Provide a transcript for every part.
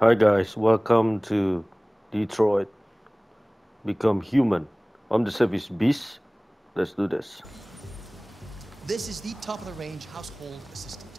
Hi guys, welcome to Detroit. Become human. I'm the savage beast. Let's do this. This is the top of the range household assistant.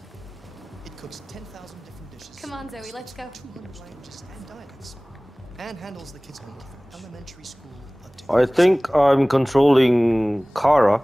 It cooks 10,000 different dishes. Come on, Zoe, let's go. 200 languages and dialects. And handles the kids' homework from elementary school up to. I think I'm controlling Kara.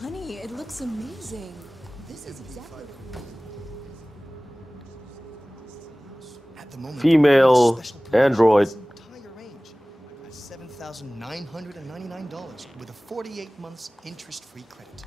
Honey, it looks amazing. This is exactly what moment, Female android. is entire range at $7,999 with a 48 months interest-free credit.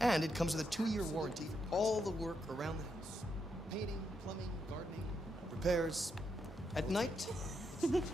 And it comes with a two-year warranty for all the work around the house. Painting, plumbing, gardening, repairs. At night,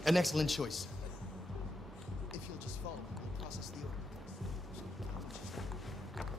an excellent choice. If you'll just follow, we'll process the order.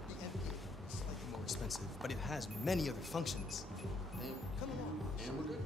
The MPA is slightly more expensive, but it has many other functions. Come along. And we're good.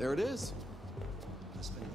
There it is.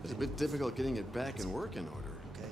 It's a bit difficult getting it back in working order. Okay.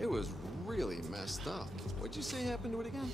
It was really messed up. What'd you say happened to it again?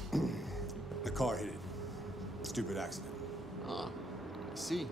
The car hit it. Stupid accident. Ah, I see.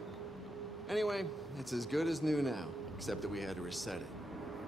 Anyway, it's as good as new now, except that we had to reset it.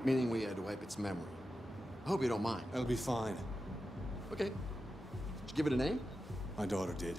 Meaning we had to wipe its memory. I hope you don't mind. That'll be fine. Okay. Did you give it a name? My daughter did.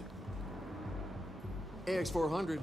AX400.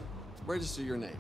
Register your name.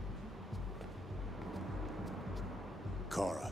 Kara.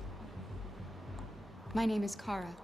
My name is Kara.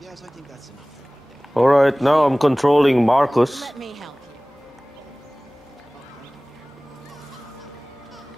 Yes, I think that's enough for one day. Alright, now I'm controlling Markus. Let me help you.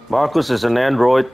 Markus is an android.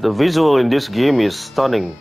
The visual in this game is stunning.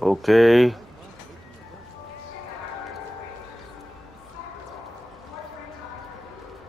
Okay.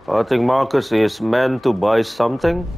I think Markus is meant to buy something.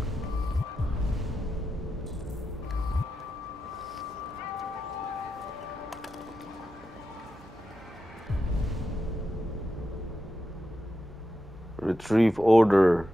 Retrieve order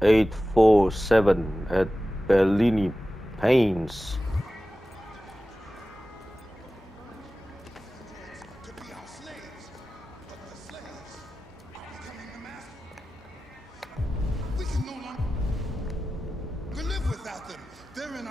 847 at Bellini Paints.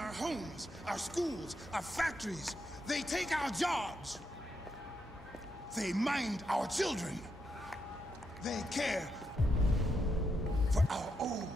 Homes, our schools, our factories. They take our jobs. They mind our children. They care for our old.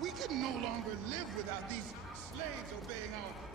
We can no longer live without these slaves obeying our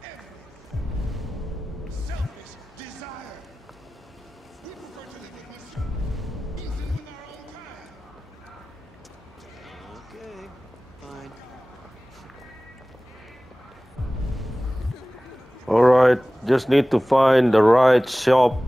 just need to find the right shop.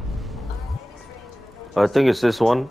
I think it's this one.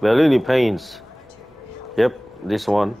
Bellini Paints. Yep, this one.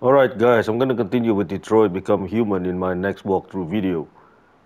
Alright guys, I'm gonna continue with Detroit Become Human in my next walkthrough video.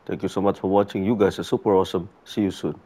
Thank you so much for watching. You guys are super awesome. See you soon.